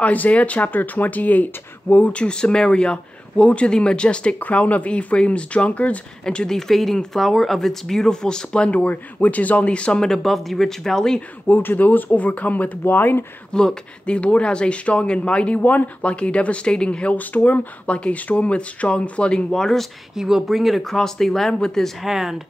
Isaiah chapter 28 Woe to Samaria! Woe to the majestic crown of Ephraim's drunkards, and to the fading flower of its beautiful splendor, which is on the summit above the rich valley. Woe to those overcome with wine! Look, the Lord has a strong and mighty one, like a devastating hailstorm, like a storm with strong flooding waters. He will bring it across the land with his hand.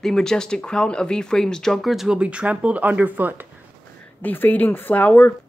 The majestic crown of Ephraim's drunkards will be trampled underfoot. The fading flower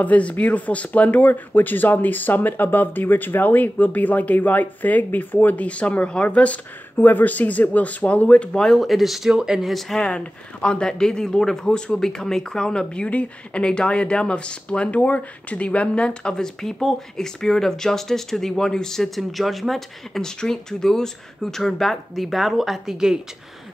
of his beautiful splendor, which is on the summit above the rich valley, will be like a ripe fig before the summer harvest. Whoever sees it will swallow it while it is still in his hand. On that day, the Lord of hosts will become a crown of beauty and a diadem of splendor to the remnant of his people, a spirit of justice to the one who sits in judgment, and strength to those who turn back the battle at the gate.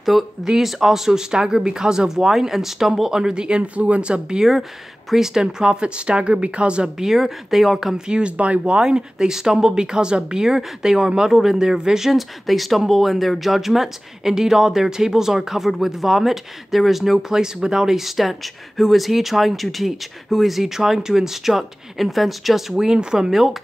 Though these also stagger because of wine and stumble under the influence of beer. Priest and prophet stagger because of beer. They are confused by wine. They stumble because of beer. They are muddled in their visions. They stumble in their judgments. Indeed, all their tables are covered with vomit. There is no place without a stench. Who is he trying to teach? Who is he trying to instruct? Infants just weaned from milk,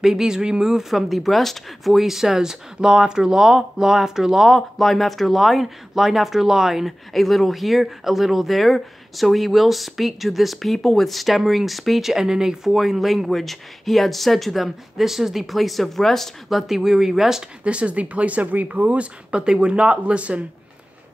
babies removed from the breast. For he says, Law after law, law after law, line after line, line after line, a little here, a little there. So he will speak to this people with stammering speech and in a foreign language. He had said to them, This is the place of rest, let the weary rest, this is the place of repose, but they would not listen.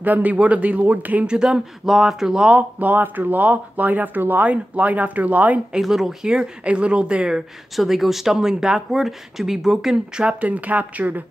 Then the word of the Lord came to them, law after law, law after law, line after line, line after line, a little here, a little there. So they go stumbling backward to be broken, trapped, and captured.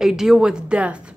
A deal with death.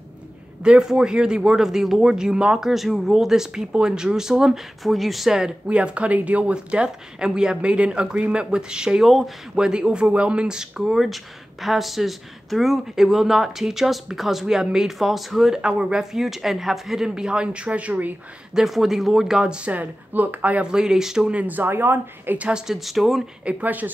Therefore hear the word of the Lord, you mockers who rule this people in Jerusalem. For you said, We have cut a deal with death, and we have made an agreement with Sheol, where the overwhelming scourge passes through, it will not teach us, because we have made falsehood our refuge and have hidden behind treasury. Therefore the Lord God said, Look, I have laid a stone in Zion, a tested stone, a precious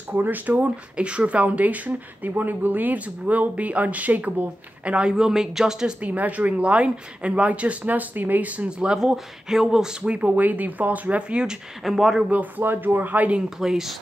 cornerstone, a sure foundation. The one who believes will be unshakable. And I will make justice the measuring line, and righteousness the mason's level. Hail will sweep away the false refuge, and water will flood your hiding place.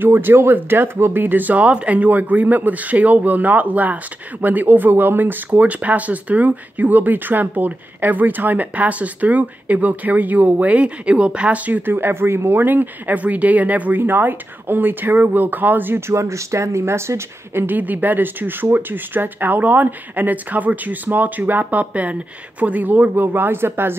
Your deal with death will be dissolved, and your agreement with Sheol will not last. When the overwhelming scourge passes through, you will be trampled. Every time it passes through, it will carry you away. It will pass you through every morning, every day, and every night. Only terror will cause you to understand the message. Indeed, the bed is too short to stretch out on, and its cover too small to wrap up in. For the Lord will rise up as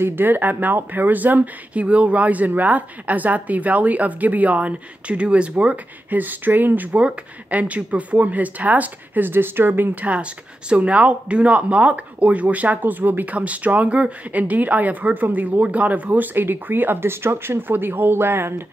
he did at Mount Perazim. He will rise in wrath, as at the valley of Gibeon, to do his work his strange work, and to perform his task, his disturbing task. So now do not mock, or your shackles will become stronger. Indeed, I have heard from the Lord God of hosts a decree of destruction for the whole land.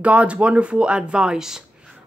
God's wonderful advice.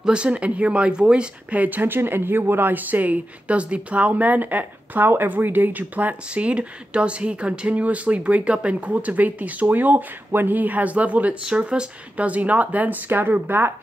Listen and hear my voice. Pay attention and hear what I say. Does the plowman eh, plow every day to plant seed? Does he continuously break up and cultivate the soil? When he has leveled its surface, does he not then scatter back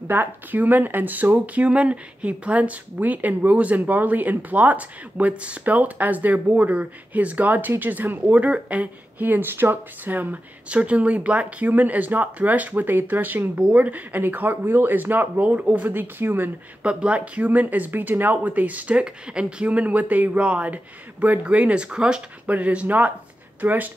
back cumin and sow cumin. He plants wheat and rows and barley in plots with spelt as their border. His God teaches him order and he instructs him. Certainly black cumin is not threshed with a threshing board, and a cartwheel is not rolled over the cumin, but black cumin is beaten out with a stick, and cumin with a rod. Bread grain is crushed, but it is not threshed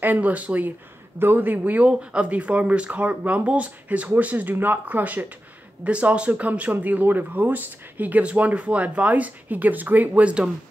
endlessly. Though the wheel of the farmer's cart rumbles, his horses do not crush it. This also comes from the Lord of hosts. He gives wonderful advice. He gives great wisdom.